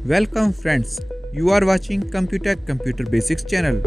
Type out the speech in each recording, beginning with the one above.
Welcome friends, you are watching Computech Computer Basics channel.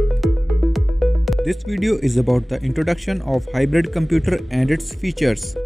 This video is about the introduction of hybrid computer and its features.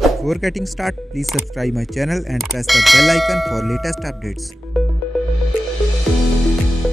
Before getting started, please subscribe my channel and press the bell icon for latest updates.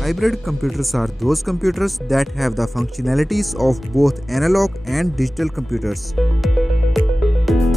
Hybrid computers are those computers that have the functionalities of both analog and digital computers.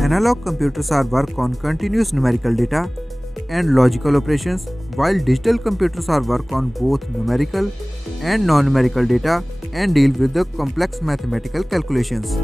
Analog computers are work on continuous numerical data and logical operations while digital computers are work on both numerical and non-numerical data and deal with the complex mathematical calculations.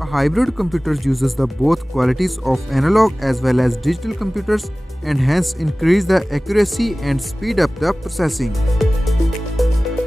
A hybrid computer uses the both qualities of analog as well as digital computers and hence increase the accuracy and speed up the processing.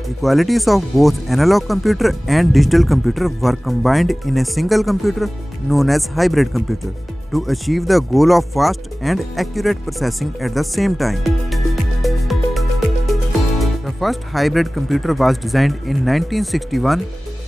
The qualities of both analog computer and digital computer were combined in a single computer known as hybrid computer to achieve the goal of fast and accurate processing at the same time. The first hybrid computer was designed in 1961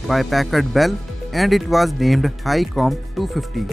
by Packard Bell and it was named HYCOMP 250.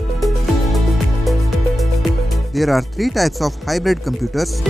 There are three types of hybrid computers.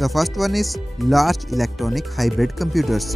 The first one is large electronic hybrid computers.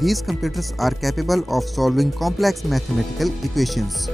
These computers are capable of solving complex mathematical equations.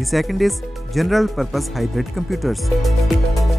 The second is general purpose hybrid computers.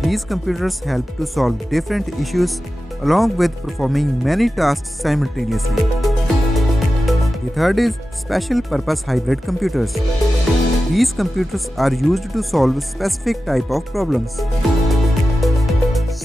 These computers help to solve different issues along with performing many tasks simultaneously. The third is special purpose hybrid computers. These computers are used to solve specific type of problems.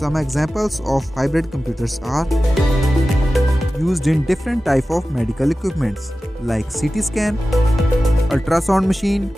Some examples of hybrid computers are used in different type of medical equipments like CT scan, ultrasound machine,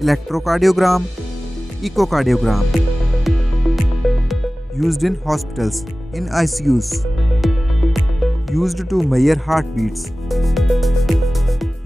electrocardiogram, echocardiogram. Used in hospitals, in ICUs. Used to measure heartbeats.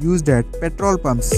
Used at petrol pumps.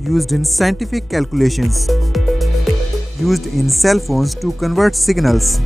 Used in scientific calculations. Used in cell phones to convert signals.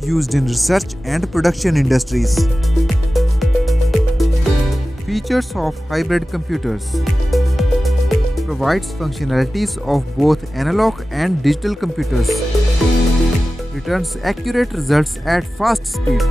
Used in research and production industries. Features of hybrid computers provides functionalities of both analog and digital computers, returns accurate results at fast speed,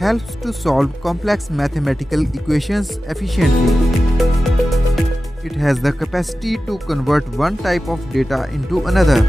helps to solve complex mathematical equations efficiently. It has the capacity to convert one type of data into another.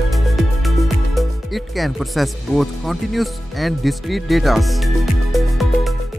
It can process both continuous and discrete data.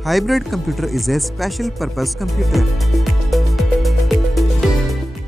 Hybrid computer is a special purpose computer.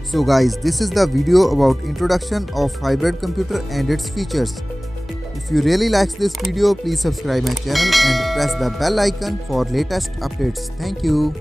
So guys, this is the video about introduction of hybrid computer and its features. If you really likes this video, please subscribe my channel and press the bell icon for latest updates. Thank you.